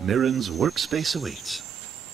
Mirren's workspace awaits.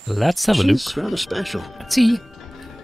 Let's have a look. Rather special. Let's see.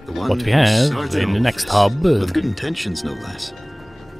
The one What we have in the next hub. With good intentions, no less.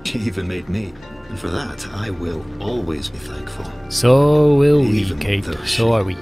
She even made me. And for that, I will always be thankful. So will we, Kate. though So are we.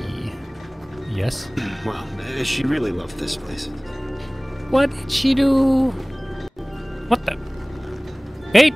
Yes. Well, uh, she really loved this place. What did she do? What the? Kate!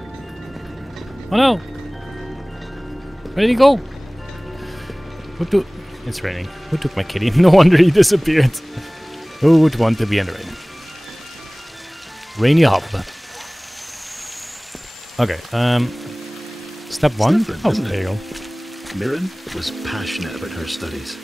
Oh no! Where did he go? Who took... It's raining. Who took my kitty? No wonder he disappeared. Who would want to be in the rain? Rainy hub. Okay, um... Step one? Oh, there you go. Mirren was passionate about her studies.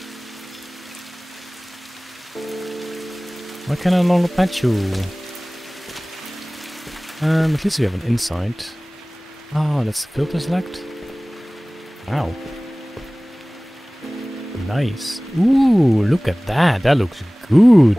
Why can I no longer pet you? Um, at least we have an insight. Oh, that's the filter select. Wow. Nice. Ooh, look at that. That looks good.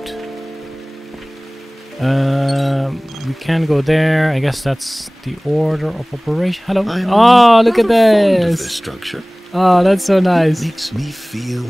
Um, we can go there. I guess that's the order of operation. Hello. I'm oh, look at rather fond of this. this structure. Oh, that's so nice. Makes me feel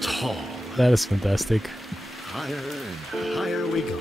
tall. That is fantastic. Higher and higher we go.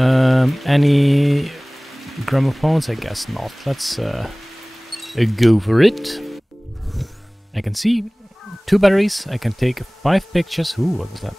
Um, any gramophones? I guess not. Let's uh, uh, go for it. I can see two batteries. I can take five pictures. Ooh, what was that?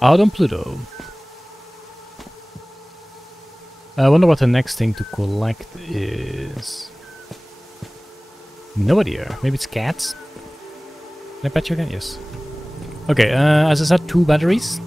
Out on Pluto. I wonder what the next thing to collect is. No idea. Maybe it's cats? Can I bet you again? Yes. Okay, uh, as I said, two batteries.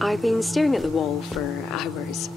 I've been staring at the wall for hours.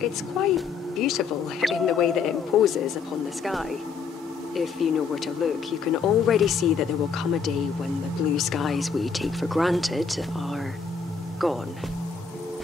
It's quite beautiful in the way that it imposes upon the sky. If you know where to look, you can already see that there will come a day when the blue skies we take for granted are gone,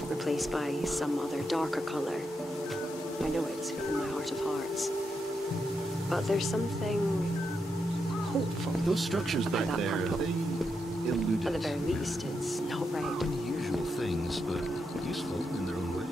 replaced by some other darker colour. I know it in my heart of hearts. But there's something hopeful. Those structures back That there, purple. they elude At the very least, it's not red. unusual things, but useful in their own way.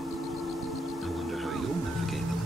I wonder how you'll navigate them.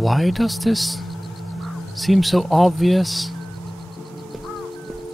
Why does this seem so obvious?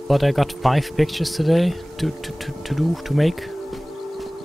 But I got five pictures today to, to, to, to do, to make.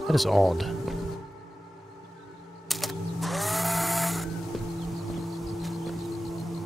That is odd.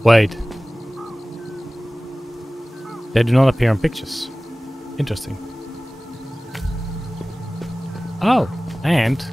Wait. They do not appear in pictures. Interesting. Oh, and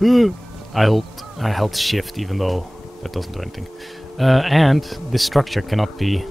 I held I held shift even though that doesn't do anything. Uh, and this structure cannot be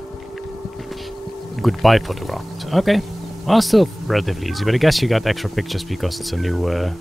goodbye photographed. Okay. Well, still relatively easy, but I guess you got extra pictures because it's a new uh,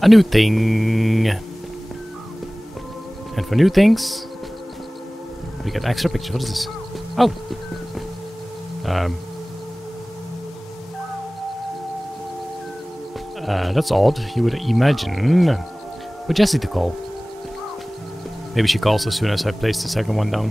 a new thing. And for new things, we get extra pictures. What is this? Oh. Um. Uh, that's odd. You would imagine. But Jesse to call. Maybe she calls as soon as I place the second one down.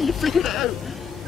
you figured it out!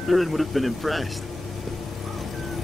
Mirren would have been impressed.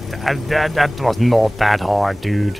That, that, that was not that hard, dude.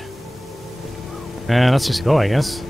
And let's just go, I guess.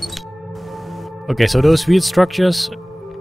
Okay, so those weird structures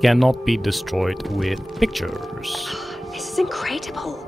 cannot be destroyed with pictures. This is incredible.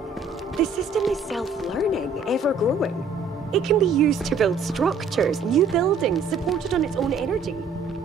The system is self-learning, ever-growing. It can be used to build structures, new buildings, supported on its own energy.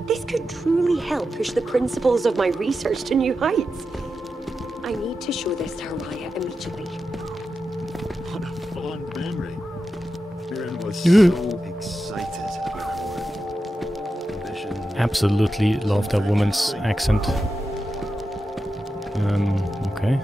This could truly help push the principles of my research to new heights. I need to show this to Haraya immediately. What a fond memory. Mirren was so excited about her work. Ambition. Absolutely love that woman's accent. Um, okay.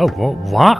Oh, wha- what?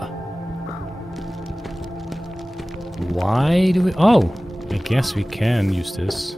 Why do we... Oh, I guess we can use this.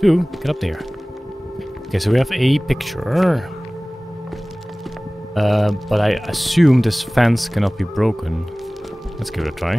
Two, get up there. Okay, so we have a picture. Uh, but I assume this fence cannot be broken. Let's give it a try.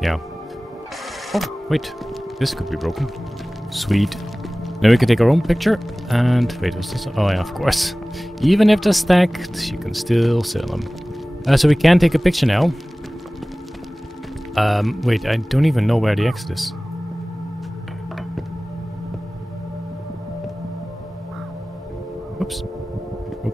Yeah. Oh, wait. This could be broken. Sweet. Now we can take our own picture. And wait, what's this? Oh yeah, of course. Even if they're stacked, you can still sell them. Uh, so we can take a picture now. Um, wait, I don't even know where the exit is.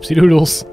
Oopsie doodles.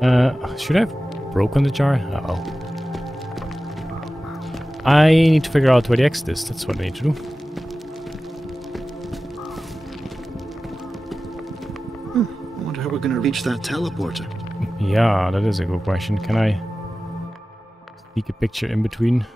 Uh, should I have broken the jar? Uh oh. I need to figure out where the exit is. That's what I need to do. I wonder how we're going to reach that teleporter. Yeah, that is a good question. Can I sneak a picture in between?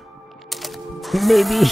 Maybe.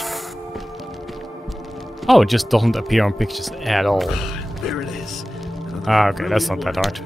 Oh, it just doesn't appear on pictures at all. There it is. Another Ah, okay, that's not that hard.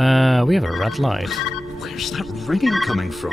Uh, we have a red light. Where's that ringing coming from?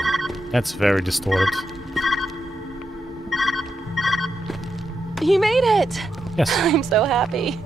That's very distorted. You made it! Yes, I'm so happy.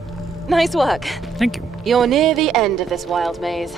Nice work. thank you. You're near the end of this wild maze.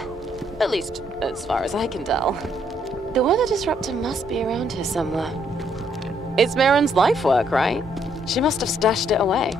At least, as far as I can tell. The weather disruptor must be around here somewhere. It's Mirren's life work, right? She must have stashed it away.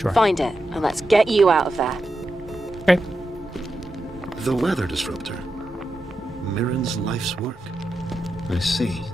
Sure. Find it, and let's get you out of there. Okay. The weather disruptor. Mirren's life's work. I see.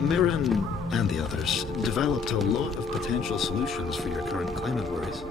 Mirren and the others developed a lot of potential solutions for your current climate worries.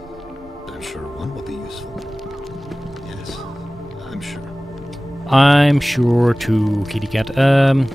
I'm sure one will be useful. Yes, I'm sure. I'm sure to kitty cat. Um,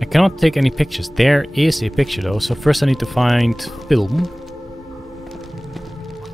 I cannot take any pictures. There is a picture though, so first I need to find film.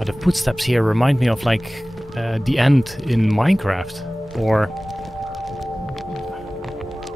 Uh, the footsteps here remind me of like uh, the end in Minecraft, or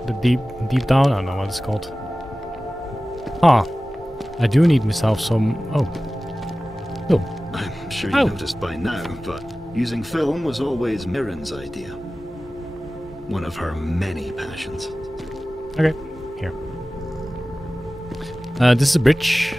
the deep deep down. I don't know what it's called. Ah, I do need myself some. Oh, film. I'm sure you Oh. noticed by now, but using film was always Mirren's idea. One of her many passions. Okay, here. Uh, this is a bridge,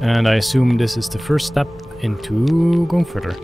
and I assume this is the first step into going further.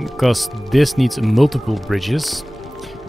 Because this needs multiple bridges.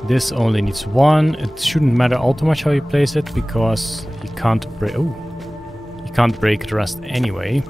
This only needs one. It shouldn't matter all too much how you place it, because you can't break. Oh, you can't break the rest anyway.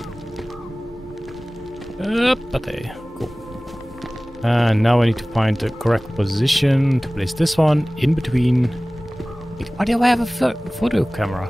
Uh, cool. And now I need to find the correct position to place this one in between why do I have a photo camera?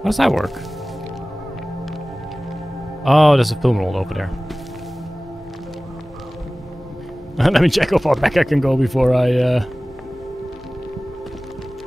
How does that work? Oh, there's a film roll over there. Let me check how far back I can go before I, uh...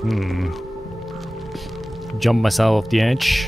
Hmm. Jump myself off the edge.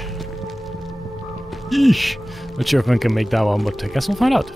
Eesh. Not sure if I can make that one, but I guess we'll find out.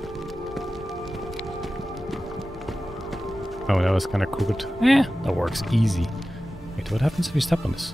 Oh, that was kind of crooked. Eh, that works easy. Wait, what happens if you step on this?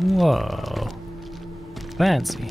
Whoa. Fancy.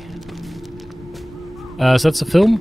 Uh, so that's a film.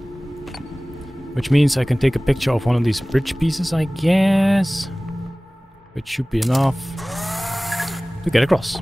Which means I can take a picture of one of these bridge pieces, I guess. Which should be enough to get across.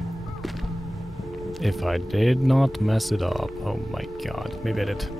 If I did not mess it up. Oh my god. Maybe I did.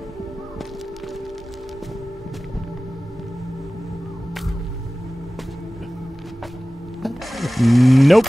Nope.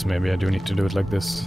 Guess maybe I do need to do it like this.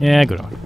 Yeah, good on.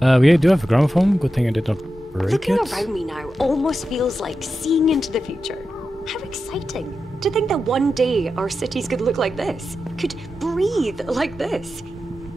Uh, we do have a gramophone. Good thing I did not break Looking it. around me now almost feels like seeing into the future. How exciting! To think that one day our cities could look like this, could breathe like this.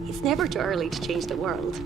It's never too early to change the world.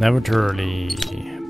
Never too early,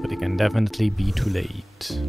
but it can definitely be too late.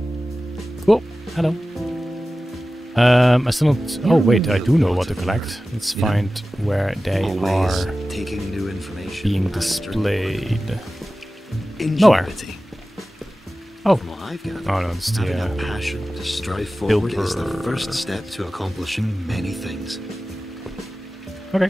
Cool. Hello. Um, I still not. Oh wait, I do know what to collect. Let's find where they Always are taking new information. being displayed. Nowhere. Oh, From I've gathered, Oh, no, it's the, uh, passion to strive forward is the first step to accomplishing many things. okay.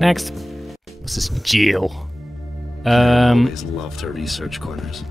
Next. What's this is Jill. Um, Always loved her research corners.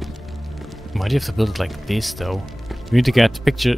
why do you have to build it like this though? We need to get picture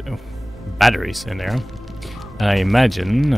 batteries in there. I imagine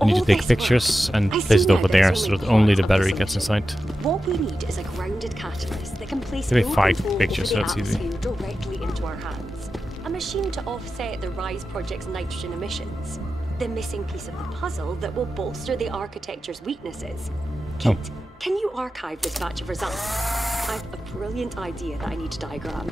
I need to take pictures work. and I place it over there so that only the battery the gets inside. What we need is a grounded catalyst that can place Give me five pictures, the that's easy. directly into our hands. A machine to offset the RISE project's nitrogen emissions. The missing piece of the puzzle that will bolster the architecture's weaknesses. Kate, Oh. can you archive this batch of results? I've a brilliant idea that I need to diagram.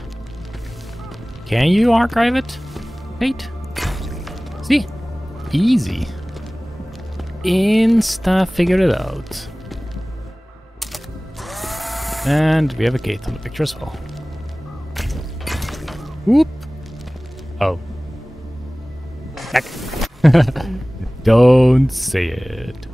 Can you archive it? Wait. See? Easy. Insta figured it out. And we have a gate on the picture as well. Whoop. Oh. Heck. Don't say it.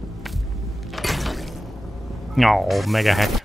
Oh, mega hack.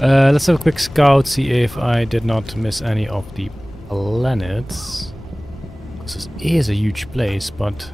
Uh, let's have a quick scout, see if I did not miss any of the planets. This is a huge place, but...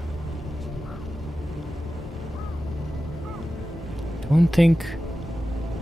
Don't think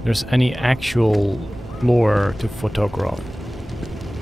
there's any actual lore to photograph.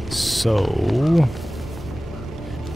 So...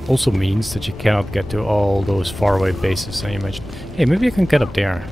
Also means that you cannot get to all those faraway bases I mentioned. Hey, maybe I can get up there.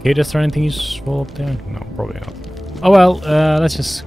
Okay, is there anything useful up there? No, probably not. Oh well, uh, let's just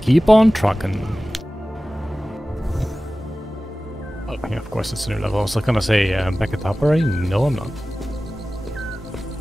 keep on trucking. Oh, yeah, of course it's a new level. I was gonna say, uh, back at the top already? No, I'm not.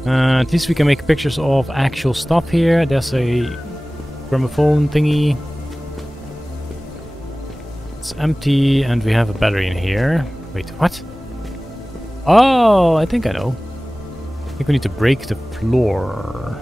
Uh, at least we can make pictures of actual stuff here. There's a gramophone thingy. It's empty, and we have a battery in here. Wait, what? Oh, I think I know. I think we need to break the floor.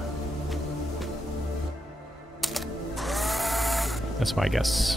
That's my guess.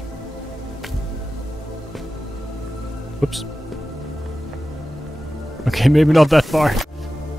Whoops. Okay, maybe not that far.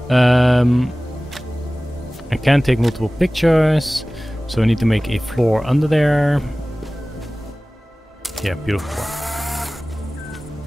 Um, I can take multiple pictures, so I need to make a floor under there. Yeah, beautiful.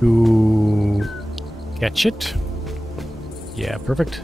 To catch it. Yeah, perfect.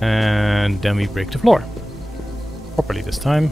And then we break the floor. Properly this time.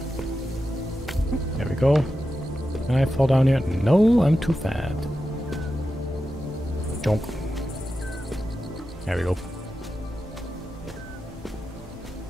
Go. Can I fall down here? No, I'm too fat. Jump. There we go.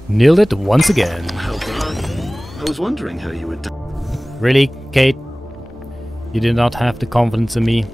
Nailed it once again. I was wondering how you would. Really, Kate? You did not have the confidence in me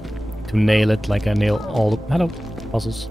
to nail it like I nail all the hello puzzles.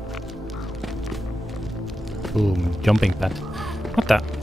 Boom, jumping pad. What the?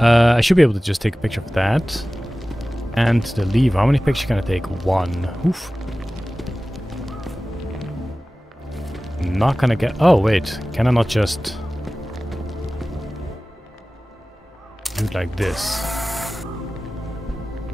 Uh, I should be able to just take a picture of that. And the lever. How many pictures can I take? One. Oof. Not gonna get... Oh, wait. Can I not just... Do it like this?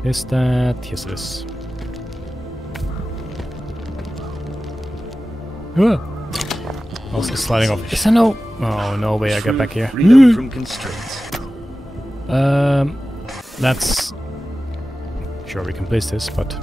Is that... Yes, it is. Ah. Also sliding off. Is there no... Oh, no way I get back here. Freedom from constraints. Um, let's... Sure, we can place this, but...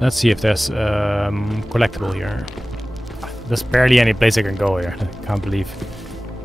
Let's see if there's um, collectible here. There's barely any place I can go here. I can't believe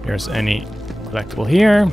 there's any collectible here.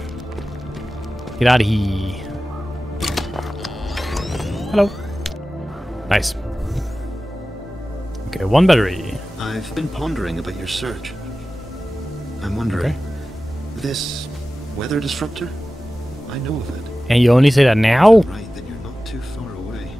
Get out of here. Hello. Nice. Okay, one battery. I've been pondering about your search. I'm wondering, Okay. this weather disruptor? I know of it. And you only say that now? Right, then you're not too far away.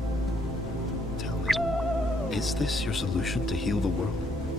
Tell me, is this your solution to heal the world?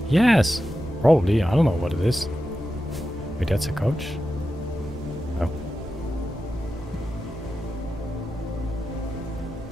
Yes. Probably. I don't know what it is. Wait, that's a couch? Oh.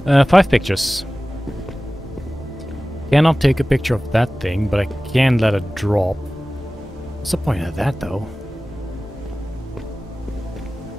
Uh, five pictures. Cannot take a picture of that thing, but I can let it drop. What's the point of that, though?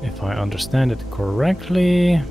If I understand it correctly...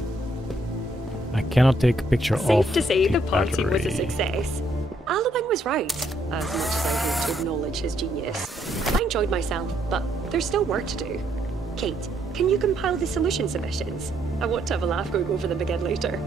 I cannot take a picture of Safe to say the party was a success. Alwyn was right, as much as I hate to acknowledge his genius. I enjoyed myself, but there's still work to do. Kate, can you compile the solution submissions? I want to have a laugh going over them again later.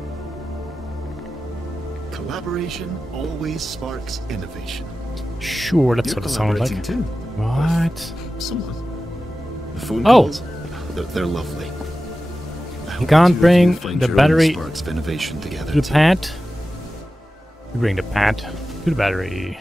Collaboration always sparks innovation. Sure, that's You're what it sounds like. too. What? Someone. The phone Oh. calls, they're, they're lovely. I can't bring you the battery of innovation together. To the too. pad. We bring the pad to the battery.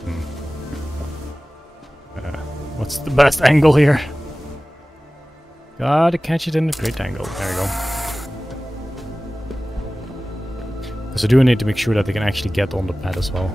Hmm. Uh, what's the best angle here? Gotta catch it in a great angle. There we go. Because I do need to make sure that they can actually get on the pad as well.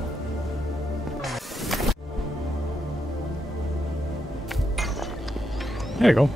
There you go.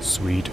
Sweet.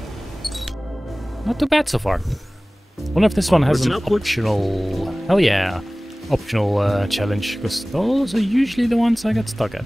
Not too bad so far. Wonder if this one has an optional... Hell yeah. Optional uh, challenge, because those are usually the ones I get stuck at.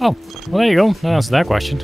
Oh, well there you go. That answers that question.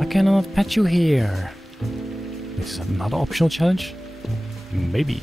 I cannot pet you here? Is this another optional challenge? Maybe.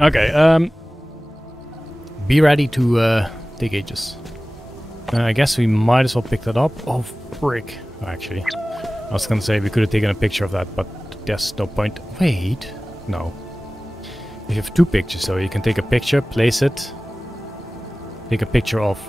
Okay, um... Be ready to uh, dig ages. Uh, I guess we might as well pick that up. Oh, frick. Actually, I was gonna say we could have taken a picture of that, but there's no point. Wait, no. You have two pictures, so you can take a picture, place it, take a picture of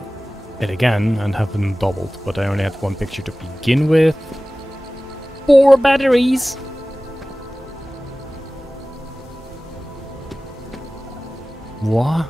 it again, and have them doubled. But I only had one picture to begin with. Four batteries! What?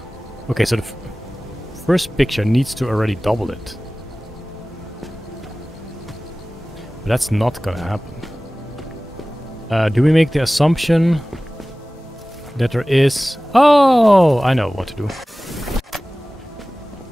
Okay, so the first picture needs to already double it. But that's not gonna happen. Uh, do we make the assumption that there is... Oh! I know what to do.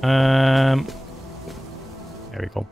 Um, there we go.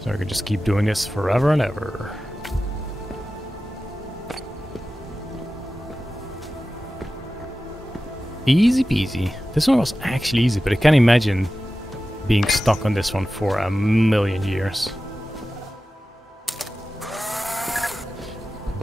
So I can just keep doing this forever and ever. Easy peasy. This one was actually easy, but I can't imagine being stuck on this one for a million years.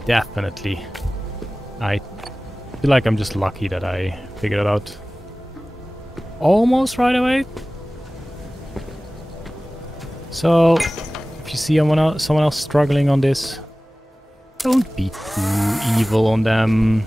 Definitely. I feel like I'm just lucky that I figured it out almost right away. So, if you see someone else, someone else struggling on this, don't be too evil on them.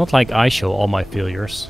Not like I show all my failures.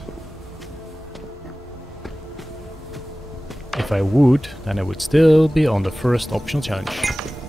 If I would, then I would still be on the first optional challenge.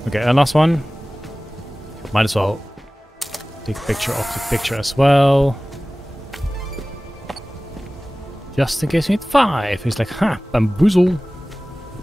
Okay, and last one. Might as well take a picture of the picture as well. Just in case we need five. He's like, ha, bamboozle.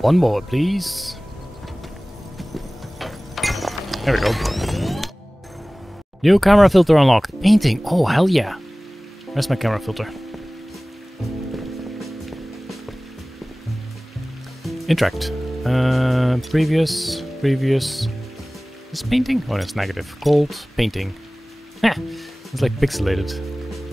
One more, please. There we go. New camera filter unlocked. Painting. Oh, hell yeah. Where's my camera filter? Interact. Uh, previous, previous. Is painting? Oh, that's negative. Cold, painting. Heh, it's like pixelated.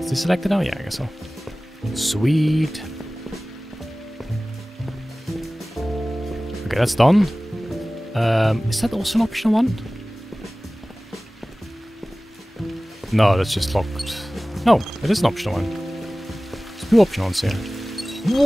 Is this selected? Oh, yeah, I guess so. Sweet. Okay, that's done. Um, is that also an optional one? No, that's just locked. No, it is an optional one. There's two optional ones here.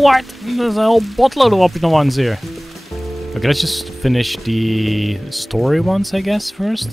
What? There's a whole boatload of optional ones here. Okay, let's just finish the story ones, I guess, first.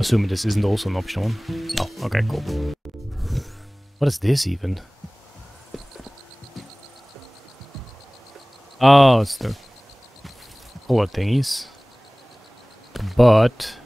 Assuming this isn't also an optional one. Oh, okay, cool. What is this even? Oh, it's the color thingies. But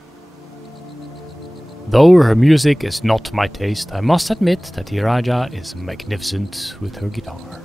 Though her music is not my taste, I must admit that Iraja is magnificent with her guitar.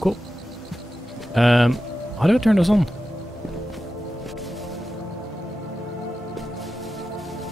Cool. Um, how do I turn those on?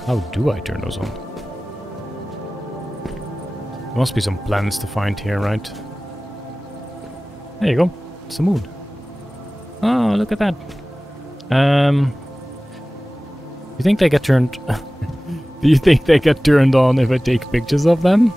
How do I turn those on? There must be some planets to find here, right? There you go. It's the moon. Oh, look at that. Um, you think they get turned... Do you think they get turned on if I take pictures of them?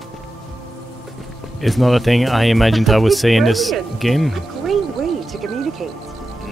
It's not a thing I imagined I would say in this Brilliant. game. Great way to communicate.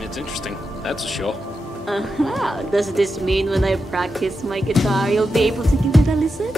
It's interesting, that's for sure. Uh-huh. Does this mean when I practice my guitar, you'll be able to give it a listen?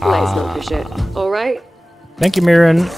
Let's not push it. All right. Thank you, Mirren.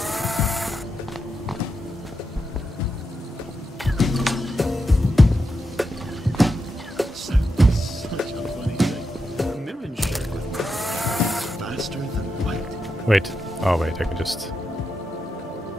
Wait. Oh, wait, I can just...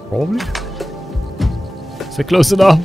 Probably? Is it close enough?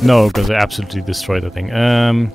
No, because I absolutely destroyed the thing. Um,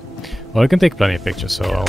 well, I can take plenty of pictures, so I'll...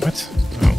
What? Oh.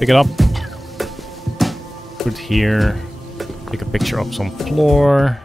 Pick it up. Put it here. Take a picture of some floor.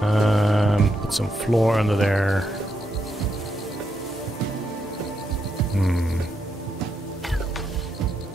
Um, put some floor under there. Hmm.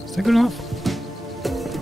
Is that good enough?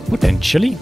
Potentially.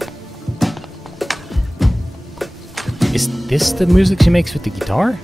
Is this the music she makes with the guitar?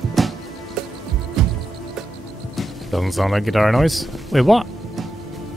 Doesn't sound like guitar noise. Wait, what?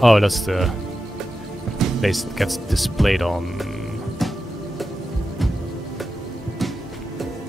Oh, that's the place that gets displayed on.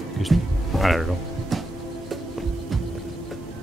Excuse me? I don't know.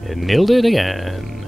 It nailed it again.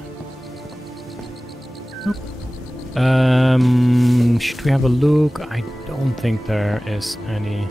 Um, should we have a look? I don't think there is any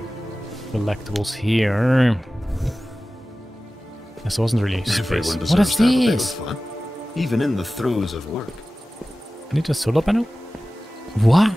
collectibles here. This wasn't really space. What is deserves to have a bit of this? fun, even in the throes of work. I need a solar panel? What?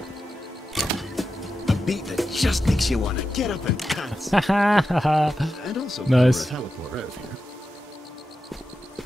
A beat that just makes you want to get up and dance. and also Nice. a teleport out here.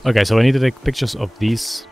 Okay, so I need to take pictures of these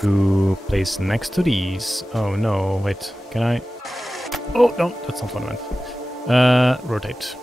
to place next to these. Oh no, wait, can I? Oh no, that's not what I meant. Uh, rotate.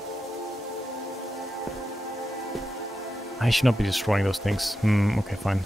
I should not be destroying those things. Hmm, okay, fine.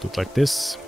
Do it like this.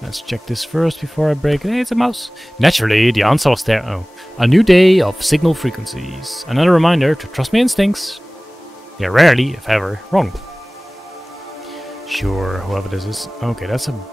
Let's check this first before I break it. Hey, it's a mouse. Naturally, the answer was there. Oh. A new day of signal frequencies. Another reminder to trust my instincts. They're rarely, if ever, wrong. Sure, whoever this is. Okay, that's a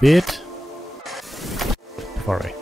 bit far away.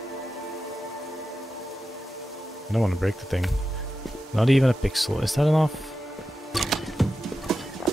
I don't want to break the thing. Not even a pixel. Is that enough?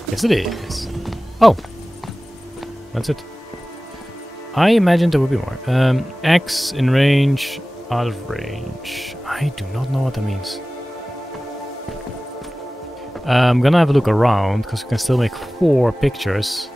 Yes, it is. Oh. That's it. I imagined there would be more. Um, X in range, out of range. I do not know what that means. Uh, I'm gonna have a look around because we can still make four pictures.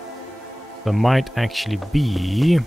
There might actually be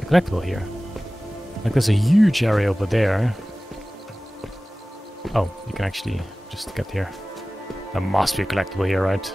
a collectible here. Like there's a huge area over there. Oh, you can actually just get here. There must be a collectible here, right?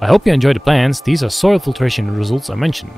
I hope you enjoy the plans. These are soil filtration results I mentioned.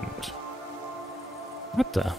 What the?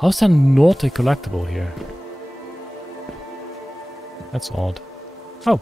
How's that not a collectible here? That's odd. Oh.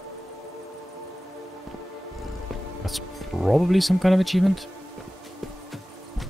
Probably some kind of achievement.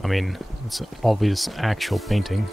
I mean, it's an obvious actual painting.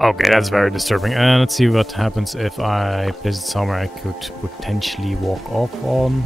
Okay, that's uh, very disturbing. And let's see what happens if I place it somewhere I could potentially walk off on.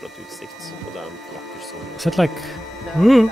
Flott utsikt. Og det er en vakker sol. Is that like Det er Mm. deilig.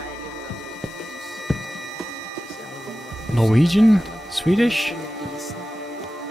Norwegian? Swedish? Isen.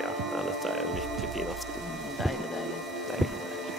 Ja, ja, dette er en virkelig fin aften. Deilig, deilig. Deilig, deilig.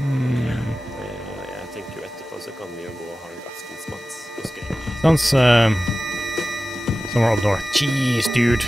Hmm. Jeg tenker jo etterpå så kan vi jo gå og ha en aftensmat på Skøy. Sounds um, somewhere up north. Jeez, dude.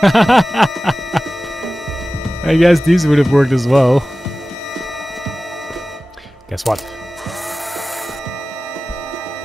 I guess these would have worked as well. Guess what?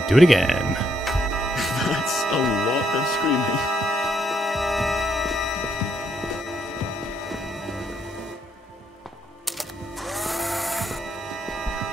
Do it again. That's a lot of screaming.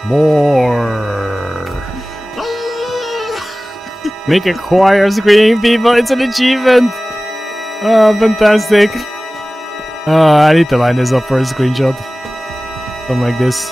More. Ah! Make a choir screaming people. It's an achievement. Oh, fantastic. Oh, I need to line this up for a screenshot. Something like this.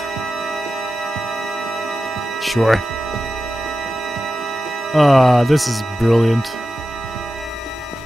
Sure. Ah, this is brilliant.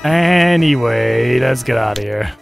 Anyway, let's get out of here.